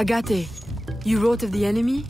Agate, you wrote of the enemy?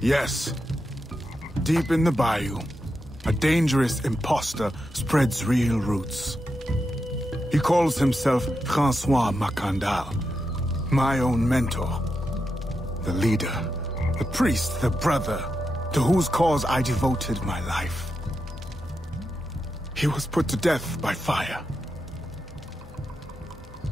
Yes. Deep in the bayou, a dangerous impostor spreads real roots. He calls himself Francois Mackandal, my own mentor. The leader, the priest, the brother, to whose cause I devoted my life. He was put to death by fire.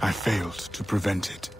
I failed to prevent it.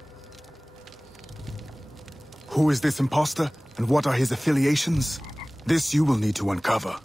Who is this impostor, and what are his affiliations? This you will need to uncover.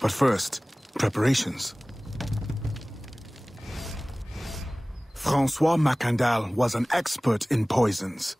But first, preparations. Francois Mackandal was an expert in poisons.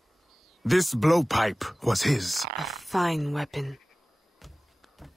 This blowpipe was his. A fine weapon.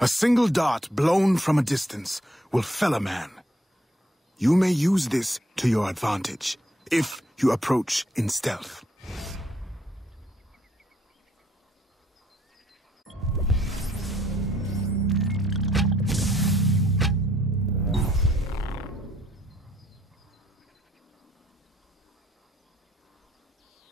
A single dart blown from a distance will fell a man. You may use this to your advantage, if you approach in stealth.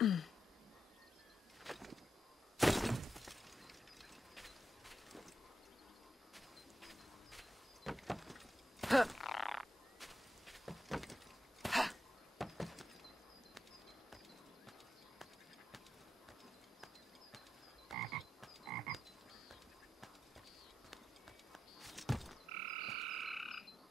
Mm.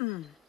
Mm.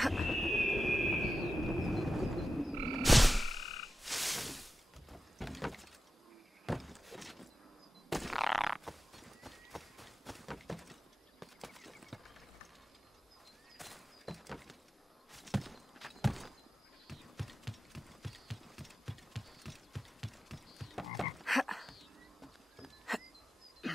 Huh.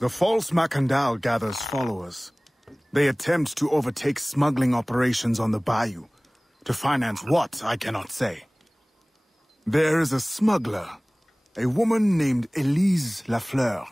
The false Mackandal gathers followers. They attempt to overtake smuggling operations on the bayou. To finance what, I cannot say. There is a smuggler, a woman named Elise Lafleur.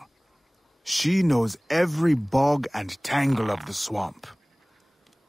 She knows every bog and tangle of the swamp.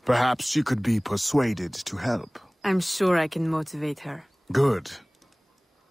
Perhaps she could be persuaded to help. I'm sure I can motivate her. Good.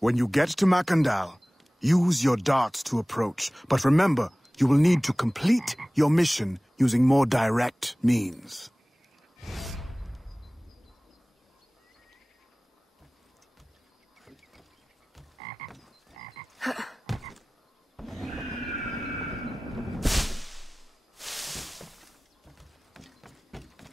When you get to Mackandal, use your darts to approach. But remember, you will need to complete your mission using more direct means.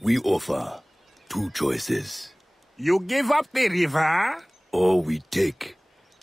We offer two choices. You give up the river, Or we take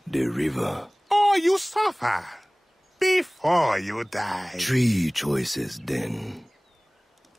the river. or you suffer before you die. Three choices then.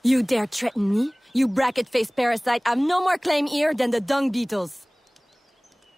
You dare threaten me? You bracket-faced parasite, I've no more claim here than the dung beetles.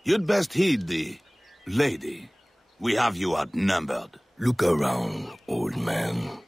You'd best heed the lady. We have you outnumbered. Look around, old man.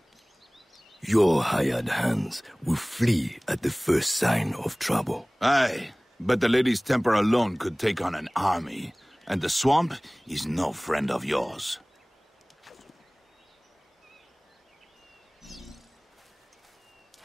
Your hired hands will flee at the first sign of trouble. Aye, but the lady's temper alone could take on an army, and the swamp is no friend of yours.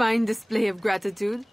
fine display of gratitude.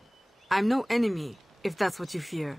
I'm no enemy, if that's what you fear.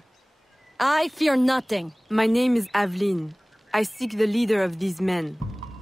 I fear nothing. My name is Aveline. I seek the leader of these men.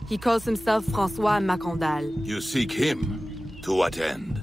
He calls himself Francois Mackandal. You seek him? To what end?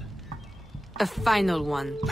A final one.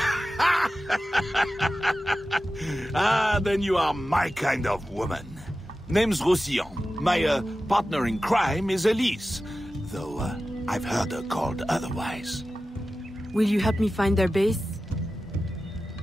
Ah, then you are my kind of woman. Name's Roussillon. My uh, partner in crime is Elise. Though uh, I've heard her called otherwise. Will you help me find their base?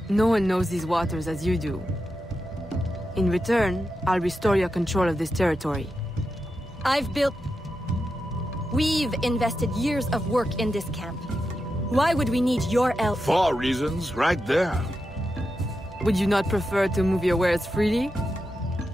No one knows these waters as you do. In return, I'll restore your control of this territory. I've built... We've invested years of work in this camp. Why would we need your help? Four reasons, right there. Would you not prefer to move your wares freely?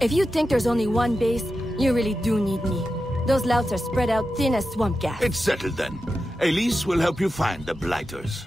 If you think there's only one base, you really do need me. Those louts are spread out thin as swamp gas. It's settled then. Elise will help you find the Blighters.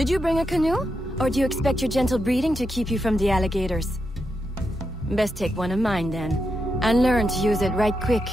Did you bring a canoe? Or do you expect your gentle breeding to keep you from the alligators? Best take one of mine then, and learn to use it right quick.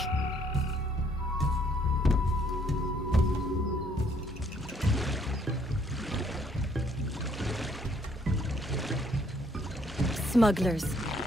Smugglers.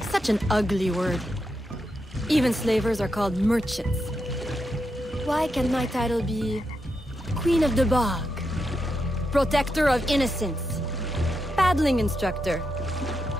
Such an ugly word. Even slavers are called merchants. Why can my title be... Queen of the Bog? Protector of Innocence? Paddling Instructor?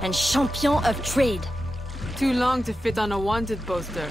And Champion of Trade? Too long to fit on a wanted poster.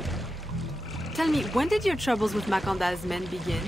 Tell me, when did your troubles with Mackandal's men begin?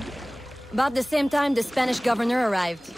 About the same time the Spanish governor arrived.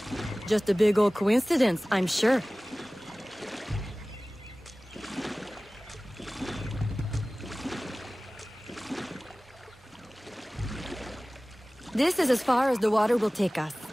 Just a big old coincidence, I'm sure. This is as far as the water will take us.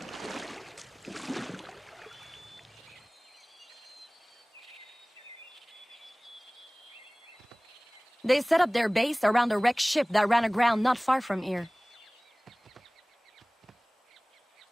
They set up their base around a wrecked ship that ran aground not far from here.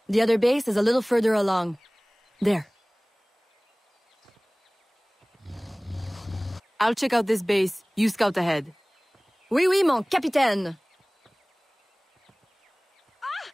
The other base is a little further along. There. I'll check out this base. You scout ahead. Oui, oui, mon capitaine. Ah!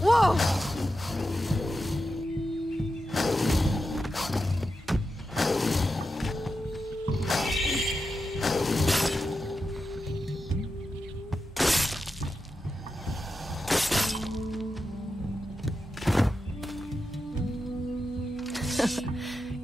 Whoa!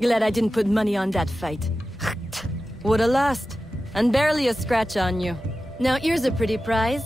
Glad I didn't put money on that fight. Woulda lost. And barely a scratch on you. Now here's a pretty prize.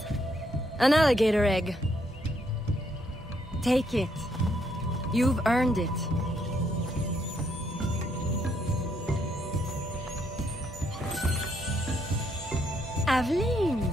An alligator egg. Take it. You've earned it. Aveline!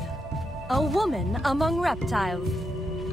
A woman among reptiles.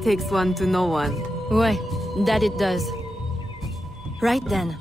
Takes one to know one. Ouais, that it does. Right then.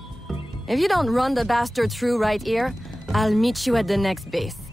If you don't run the bastard through right here, I'll meet you at the next base.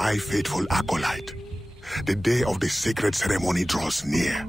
My faithful acolyte, the day of the sacred ceremony draws near.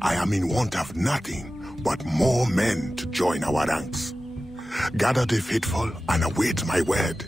I am in want of nothing but more men to join our ranks. Gather the faithful and await my word.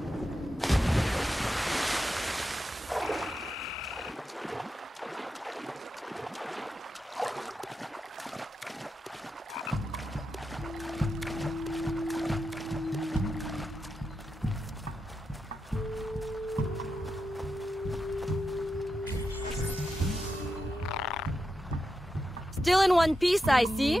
Still in one piece, I see.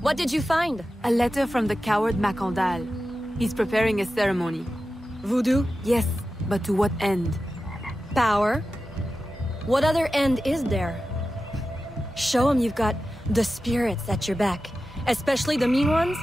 What did you find? A letter from the coward Mackandal. He's preparing a ceremony. Voodoo? Yes, but to what end? Power? What other end is there? Show him you've got the spirits at your back, especially the mean ones,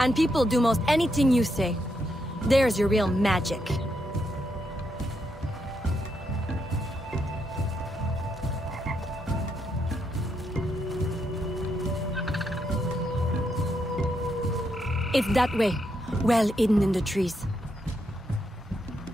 and people do most anything you say. There's your real magic. It's that way, well hidden in the trees.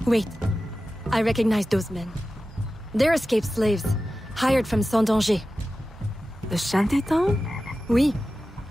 Wait, I recognize those men. They're escaped slaves, hired from Saint-Danger. The shanty town? Oui,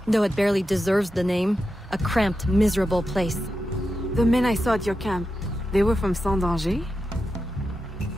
though it barely deserves the name. A cramped, miserable place. The men I saw at your camp, they were from Saint-Danger?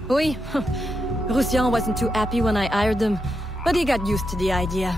Oui, Roussillon wasn't too happy when I hired them, but he got used to the idea.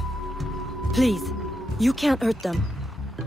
Please, you can't hurt them.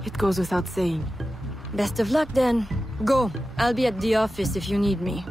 It goes without saying. Best of luck then. Go, I'll be at the office if you need me.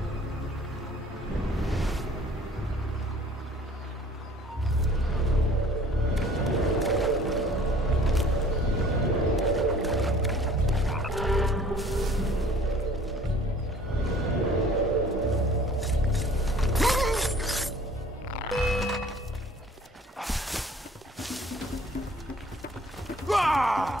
My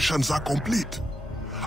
preparations are complete.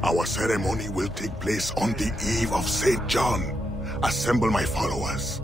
Our ceremony will take place on the eve of St. John. Assemble my followers.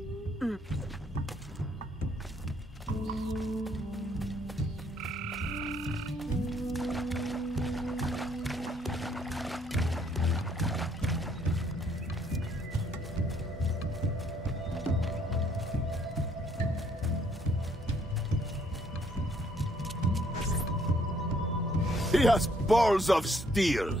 Balls of steel.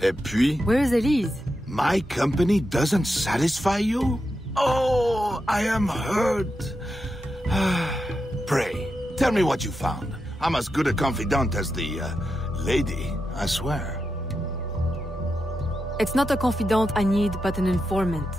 Et puis, Where's Elise? my company doesn't satisfy you? Oh, I am hurt. Pray, tell me what you found. I'm as good a confidant as the uh, lady, I swear. It's not a confidant I need, but an informant.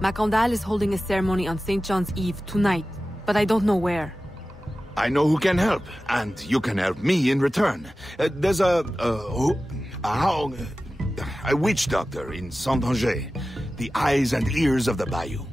Mackandal is holding a ceremony on St. John's Eve tonight, but I don't know where. I know who can help, and you can help me in return. Uh, there's a, uh, a a witch doctor in Saint-Danger, the eyes and ears of the bayou.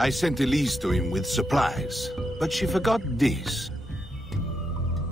I sent Elise to him with supplies, but she forgot this.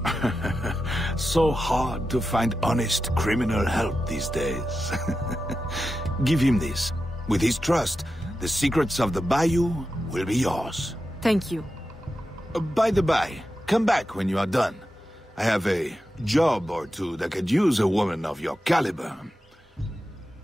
so hard to find honest criminal help these days. Give him this. With his trust, the secrets of the bayou will be yours. Thank you. By the by, come back when you are done. I have a job or two that could use a woman of your caliber.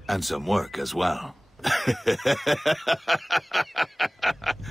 And some work as well.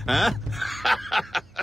huh?